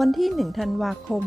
วันที่ 1 ธันวาคม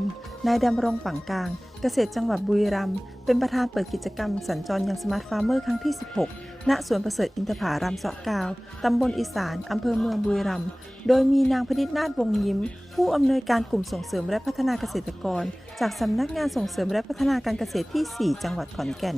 นายดำรงปังกลาง เกษตรจังหวัดบุรีรัมย์ เป็นประธานเปิดกิจกรรมสัญจรยังสมาร์ทฟาร์มเมอร์ครั้งที่ 16 ณ สวนประเสริฐอินทผารามเสาะกาว ตำบลอีสาน อำเภอเมืองบุรีรัมย์ โดยมีนางพนิษนาถวงยิ้ม ผู้อำนวยการกลุ่มส่งเสริมและพัฒนาเกษตรกร จากสำนักงานส่งเสริมและพัฒนาการเกษตรที่ 4 จังหวัดขอนแก่น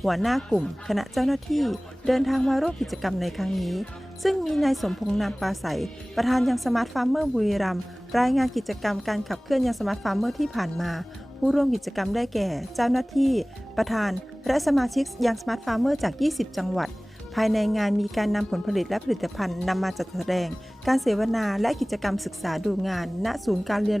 หัวหน้ากลุ่ม คณะเจ้าหน้าที่เดินทางมาร่วมกิจกรรมในครั้งนี้ ซึ่งมีนายสมพงษ์นามปราศัย ประธานยังสมาร์ทฟาร์มเมอร์บุรีรัมย์รายงานกิจกรรมการขับเคลื่อนยังสมาร์ทฟาร์มเมอร์ที่ผ่านมา ผู้ร่วมกิจกรรมได้แก่ เจ้าหน้าที่ ประธาน และสมาชิกยังสมาร์ทฟาร์มเมอร์จาก 20 จังหวัด ภายในงานมีการนำผลผลิตและผลิตภัณฑ์นำมาจัดแสดง การเสวนาและกิจกรรมศึกษาดูงาน ณศูนย์การเรียน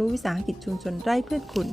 รู้วิสาหกิจชุมชนไร่พืชคุณ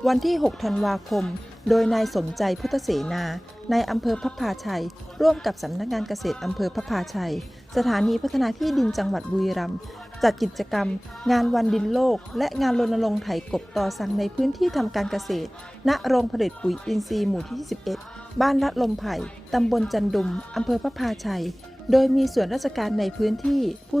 วันที่ 6 ธันวาคม โดยนายสมใจพุทธเสนาในอำเภอพับพาชัย ร่วมกับสำนักงานเกษตรอำเภอพับพาชัย สถานีพัฒนาที่ดินจังหวัดบุรีรัมย์จัดกิจกรรม งานวันดินโลก และงานรณรงค์ไถกบต่อสั่งในพื้นที่ทำการเกษตร ณโรงผลิตปุ๋ยอินทรีย์หมู่ที่ 21 บ้านละลมไผ่ตำบลจันดุมอำเภอพระพาชัย โดยมีส่วนราชการในพื้นที่ ผู้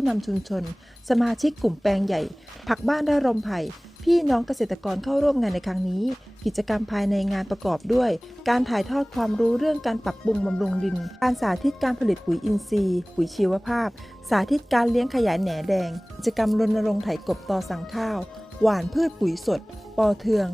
นำชุมชน สมาชิกกลุ่มแปลงใหญ่ ผักบ้านละลมไผ่พี่น้องเกษตรกรเข้าร่วมงานในครั้งนี้ กิจกรรมภายในงานประกอบด้วย การถ่ายทอดความรู้เรื่องการปรับปรุงบำรุงดิน การสาธิตการผลิตปุ๋ยอินทรีย์ ปุ๋ยชีวภาพ สาธิตการเลี้ยงขยายแหน่แดง กิจกรรมรณรงค์ไถกบต่อสั่งข้าว หว่านพืชปุ๋ยสด ปอเทือง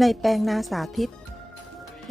ในแปลงนาสาธิต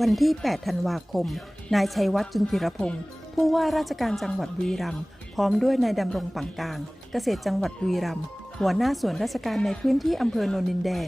วันที่ 8 ธันวาคม นายชัยวัฒน์จุนพิรพงศ์ผู้ว่าราชการจังหวัดบุรีรัมย์พร้อมด้วยนายดำรงปังกลาง เกษตรจังหวัดบุรีรัมย์หัวหน้าส่วนราชการในพื้นที่อำเภอโนนดินแดง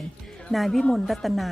นายวิมลรัตนา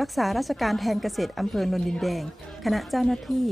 รักษาราชการแทนเกษตรอำเภอโนนดินแดง คณะเจ้าหน้าที่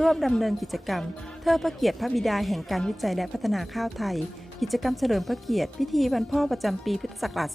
ร่วมดำเนินกิจกรรม เทิดพระเกียรติพระบิดาแห่งการวิจัยและพัฒนาข้าวไทย กิจกรรมเฉลิมพระเกียรติ พิธีวันพ่อประจำปีพุทธศักราช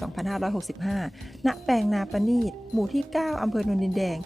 2565 ณ แปลงนาปณีต หมู่ที่ 9 อำเภอโนนดินแดง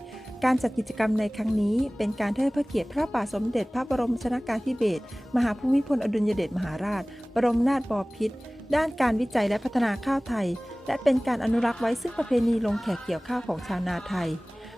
การจัดกิจกรรมในครั้งนี้ เป็นการเทิดพระเกียรติพระบาทสมเด็จพระบรมชนากาธิเบศร มหาภูมิพลอดุลยเดชมหาราช บรมนาถบพิตร ด้านการวิจัยและพัฒนาข้าวไทย และเป็นการอนุรักษ์ไว้ซึ่งประเพณีลงแขกเกี่ยวข้าวของชาวนาไทย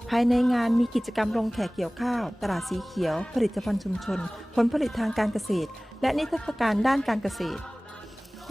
ภายในงานมีกิจกรรมลงแขกเกี่ยวข้าว ตลาดสีเขียว ผลิตภัณฑ์ชุมชน ผลผลิตทางการเกษตร และนิทรรศการด้านการเกษตร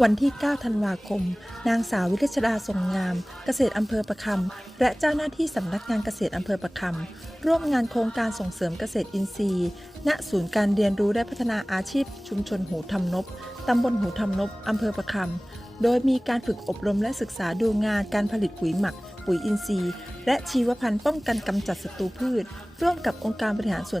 วันที่ 9 ธันวาคม นางสาววิรชดาทรงงาม เกษตรอำเภอประคำ และเจ้าหน้าที่สำนักงานเกษตรอำเภอประคำ ร่วมงานโครงการส่งเสริมเกษตรอินทรีย์ ณ ศูนย์การเรียนรู้และพัฒนาอาชีพ ชุมชนหูทำนบตำบลหูทำนบอำเภอประคำ โดยมีการฝึกอบรมและศึกษาดูงานการผลิตปุ๋ยหมัก ปุ๋ยอินทรีย์ และชีวพันธุ์ป้องกันกำจัดศัตรูพืช ร่วมกับองค์การบริหารส่ว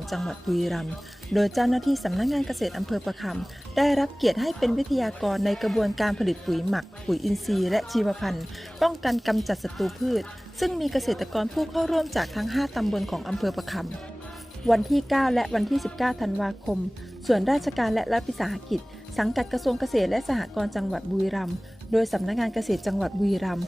นจังหวัดบุรีรัมย์โดยเจ้าหน้าที่สำนักงานเกษตรอำเภอประคำได้รับเกียรติให้เป็นวิทยากรในกระบวนการผลิตปุ๋ยหมัก ปุ๋ยอินทรีย์และชีวพันธุ์ป้องกันกำจัดศัตรูพืช ซึ่งมีเกษตรกรผู้เข้าร่วมจากทั้ง 5 ตำบลของอำเภอประคำวันที่ 9 และวันที่ 19 ธันวาคม ส่วนราชการและรัฐวิสาหกิจ สังกัดกระทรวงเกษตรและสหกรณ์จังหวัดบุรีรัมย์โดยสำนักงานเกษตรจังหวัดบุรีรัมย์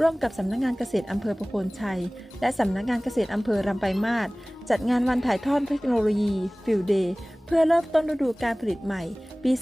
ร่วมกับสำนักงานเกษตรอำเภอประโคนชัย และสำนักงานเกษตรอำเภอรำไปมาศจัดงานวันถ่ายทอดเทคโนโลยีฟิลเดย์เพื่อเริ่มต้นฤดูการผลิตใหม่ ปี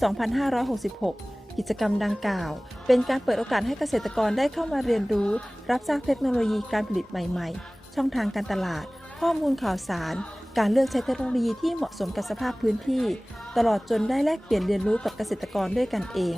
2566 กิจกรรมดังกล่าว เป็นการเปิดโอกาสให้เกษตรกรได้เข้ามาเรียนรู้ รับทราบเทคโนโลยีการผลิตใหม่ ๆ ช่องทางการตลาด ข้อมูลข่าวสาร การเลือกใช้เทคโนโลยีที่เหมาะสมกับสภาพพื้นที่ ตลอดจนได้แลกเปลี่ยนเรียนรู้กับเกษตรกรด้วยกันเอง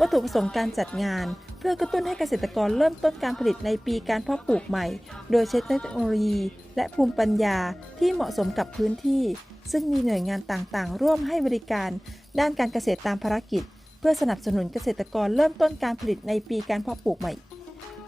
วัตถุประสงค์การจัดงาน เพื่อกระตุ้นให้เกษตรกรเริ่มต้นการผลิตในปีการเพาะปลูกใหม่ โดยใช้เทคโนโลยี และภูมิปัญญาที่เหมาะสมกับพื้นที่ ซึ่งมีหน่วยงานต่างๆ ร่วมให้บริการ ด้านการเกษตรตามภารกิจ เพื่อสนับสนุนเกษตรกรเริ่มต้นการผลิตในปีการเพาะปลูกใหม่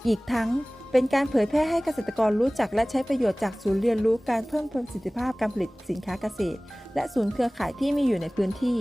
อีกทั้งเป็นการเผยแพร่ให้เกษตรกรรู้จักและใช้ประโยชน์จากศูนย์เรียนรู้การเพิ่มประสิทธิภาพการผลิตสินค้าเกษตร และศูนย์เครือข่ายที่มีอยู่ในพื้นที่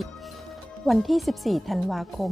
วันที่ 14 ธันวาคม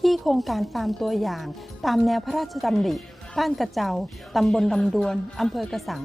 ที่โครงการฟาร์มตัวอย่าง ตามแนวพระราชดำริบ้านกระเจา ตำบลดำดวน อำเภอกระสัง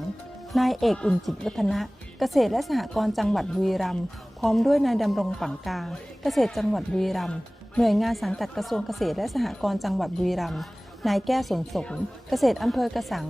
นายเอกอุ่นจิตวัฒนะ เกษตรและสหกรณ์จังหวัดบุรีรัมย์พร้อมด้วยนายดำรงปังกลาง เกษตรจังหวัดบุรีรัมย์หน่วยงานสังกัดกระทรวงเกษตรและสหกรณ์จังหวัดบุรีรัมย์นายแก้วสนสมเกษตรอำเภอกระสัง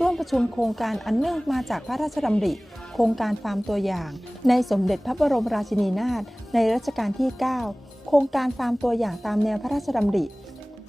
ร่วมประชุมโครงการอันเนื่องมาจากพระราชดำริ โครงการฟาร์มตัวอย่าง ในสมเด็จพระบรมราชินีนาถในรัชกาลที่ 9 โครงการฟาร์มตัวอย่างตามแนวพระราชดำริ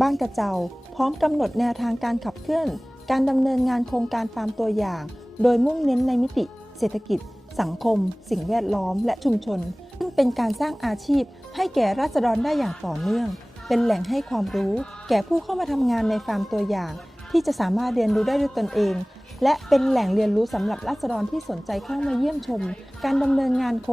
บ้านกระเจา พร้อมกำหนดแนวทางการขับเคลื่อน การดำเนินงานโครงการฟาร์มตัวอย่าง โดยมุ่งเน้นในมิติ เศรษฐกิจ สังคม สิ่งแวดล้อม และชุมชน ซึ่งเป็นการสร้างอาชีพ ให้แก่ราษฎรได้อย่างต่อเนื่อง เป็นแหล่งให้ความรู้ แก่ผู้เข้ามาทำงานในฟาร์มตัวอย่าง ที่จะสามารถเรียนรู้ได้ด้วยตนเอง และเป็นแหล่งเรียนรู้สำหรับราษฎรที่สนใจเข้ามาเยี่ยมชม การดำเนินงานโคร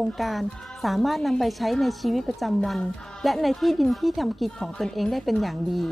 งการ สามารถนำไปใช้ในชีวิตประจำวัน และในที่ดินที่ทำกิจของตนเองได้เป็นอย่างดี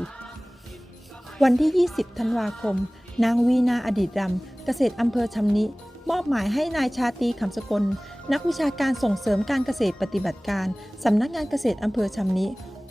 วันที่ 20 ธันวาคม นางวีนาอดีตรำเกษตรอำเภอชำนิมอบหมายให้นายชาตีขำสกล นักวิชาการส่งเสริมการเกษตรปฏิบัติการสำนักงานเกษตรอำเภอชำนิ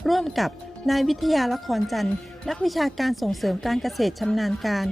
ร่วมกับนายวิทยาละครจันทร์ นักวิชาการส่งเสริมการเกษตรชำนาญการ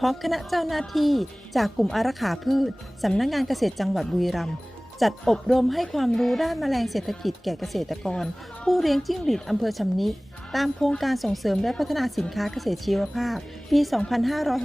พร้อมคณะเจ้าหน้าที่จากกลุ่มอารักขาพืช สำนักงานเกษตรจังหวัดบุรีรัมย์จัดอบรมให้ความรู้ด้านแมลงเศรษฐกิจแก่เกษตรกร ผู้เลี้ยงจิ้งหรีดอำเภอชำนิ ตามโครงการส่งเสริมและพัฒนาสินค้าเกษตรชีวภาพ ปี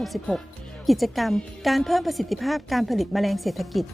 2566 กิจกรรม การเพิ่มประสิทธิภาพการผลิตแมลงเศรษฐกิจ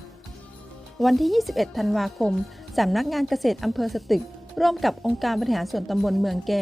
วันที่ 21 ธันวาคม สำนักงานเกษตรอำเภอสตึก ร่วมกับองค์การบริหารส่วนตำบลเมืองแก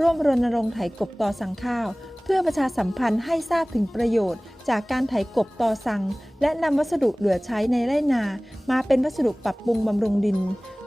ร่วมรณรงค์ไถกบต่อสั่งข้าว เพื่อประชาสัมพันธ์ให้ทราบถึงประโยชน์ จากการไถกบตอสัง และนำวัสดุเหลือใช้ในไร่นา มาเป็นวัสดุปรับปรุงบำรุงดิน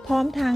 พร้อมทั้ง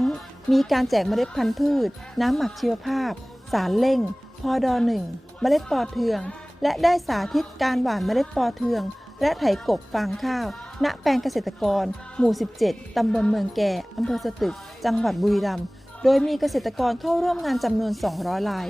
มีการแจกเมล็ดพันธุ์พืช น้ำหมักชีวภาพ สารเร่ง พอดอหนึ่งเมล็ดปอเทือง และได้สาธิตการหว่านเมล็ดปอเทือง และไถกบฟางข้าว ณแปลงเกษตรกร หมู่ 17 ตำบลเมืองแก่อำเภอสตึก จังหวัดบุรีรัมย์โดยมีเกษตรกรเข้าร่วมงานจำนวน 200ราย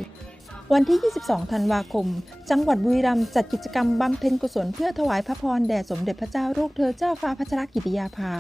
วันที่ 22 ธันวาคม จังหวัดบุรีรัมย์จัดกิจกรรมบำเพ็ญกุศลเพื่อถวายพระพรแด่สมเด็จพระเจ้าลูกเธอเจ้าฟ้าพัชรกิติยาภา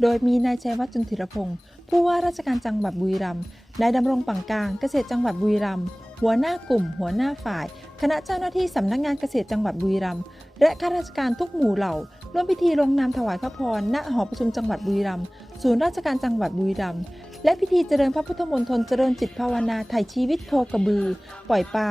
โดยมีนายชัยวัฒน์จุนธิรพงศ์ผู้ว่าราชการจังหวัดบุรีรัมย์ นายดำรงปังกลางเกษตรจังหวัดบุรีรัมย์ หัวหน้ากลุ่ม หัวหน้าฝ่าย คณะเจ้าหน้าที่สำนักงานเกษตรจังหวัดบุรีรัมย์ และข้าราชการทุกหมู่เหล่า ร่วมพิธีลงนามถวายพระพร ณ หอประชุมจังหวัดบุรีรัมย์ ศูนย์ราชการจังหวัดบุรีรัมย์ และพิธีเจริญพระพุทธมนตรเจริญจิตภาวนาไถ่ชีวิตโคกระบือ ปล่อยปลา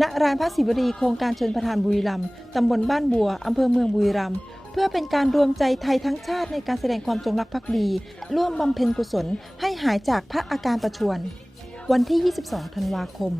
ณ รานพระศิวรี โครงการชนประทานบุรีรัมย์ตำบลบ้านบัว อำเภอเมืองบุรีรัมย์เพื่อเป็นการรวมใจไทยทั้งชาติในการแสดงความจงรักภักดี ร่วมบำเพ็ญกุศลให้หายจากพระอาการประชวรวันที่ 22 ธันวาคม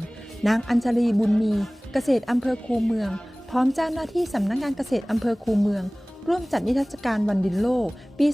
นางอัญชลีบุญมี เกษตรอำเภอคูเมือง พร้อมเจ้าหน้าที่สำนักงานเกษตรอำเภอคูเมืองร่วมจัดนิทรรศการวันดินโลก ปี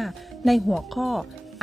2565 ในหัวข้อ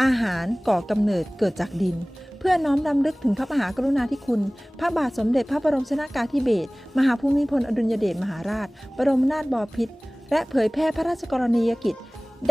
อาหารก่อกำเนิดเกิดจากดิน เพื่อน้อมรำลึกถึงพระมหากรุณาธิคุณ พระบาทสมเด็จพระบรมชนากาธิเบศรมหาภูมิพลอดุลยเดชมหาราช บรมนาถบพิตรและเผยแพร่พระราชกรณียกิจ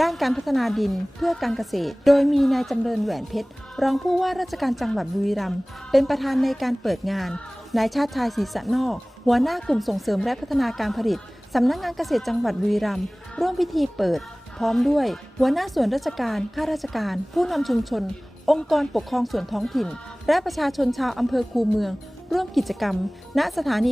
ด้านการพัฒนาดินเพื่อการเกษตร โดยมีนายจำเริญแหวนเพชร รองผู้ว่าราชการจังหวัดบุรีรัมย์เป็นประธานในการเปิดงานนายชาติชายศรีสะนอก หัวหน้ากลุ่มส่งเสริมและพัฒนาการผลิตสำนักงานเกษตรจังหวัดบุรีรัมย์ร่วมพิธีเปิด พร้อมด้วย หัวหน้าส่วนราชการ ข้าราชการ ผู้นำชุมชน องค์กรปกครองส่วนท้องถิ่น และประชาชนชาวอำเภอคูเมือง ร่วมกิจกรรม ณสถานี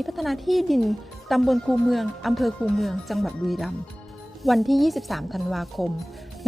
พัฒนาที่ดินตำบลคูเมืองอำเภอคูเมือง จังหวัดบุรีรัมย์วันที่ 23 ธันวาคม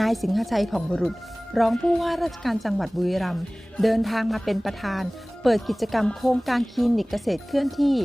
นายสิงหชัยผ่องบุรุษ รองผู้ว่าราชการจังหวัดบุรีรัมย์เดินทางมาเป็นประธาน เปิดกิจกรรมโครงการคลินิกเกษตรเคลื่อนที่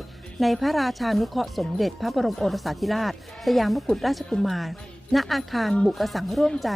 ในพระราชานุเคราะห์สมเด็จพระบรมโอรสาธิราช สยามกุฎราชกุมาร ณ อาคารบุกสังร่วมใจ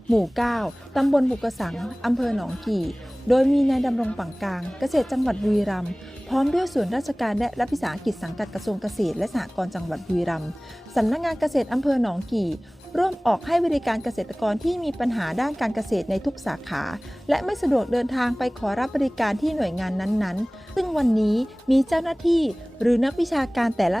หมู่ 9 ตำบลบุกสัง อำเภอหนองกี่ โดยมีนายดำรงปังกลาง เกษตรจังหวัดบุรีรัมย์ พร้อมด้วยส่วนราชการและรัฐวิสาหกิจสังกัดกระทรวงเกษตรและสหกรณ์จังหวัดบุรีรัมย์ สำนักงานเกษตรอำเภอหนองกี่ ร่วมออกให้บริการเกษตรกรที่มีปัญหาด้านการเกษตรในทุกสาขา และไม่สะดวกเดินทางไปขอรับบริการที่หน่วยงานนั้นๆ ซึ่งวันนี้มีเจ้าหน้าที่ หรือนักวิชาการแต่ละ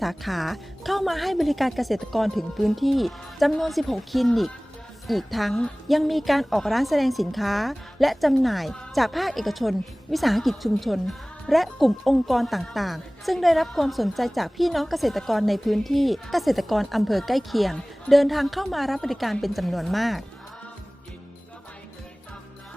สาขา เข้ามาให้บริการเกษตรกรถึงพื้นที่จำนวน 16 คลินิก อีกทั้งยังมีการออกร้านแสดงสินค้า และจำหน่ายจากภาคเอกชน วิสาหกิจชุมชน และกลุ่มองค์กรต่างๆ ซึ่งได้รับความสนใจจากพี่น้องเกษตรกรในพื้นที่เกษตรกรอำเภอใกล้เคียง เดินทางเข้ามารับบริการเป็นจำนวนมาก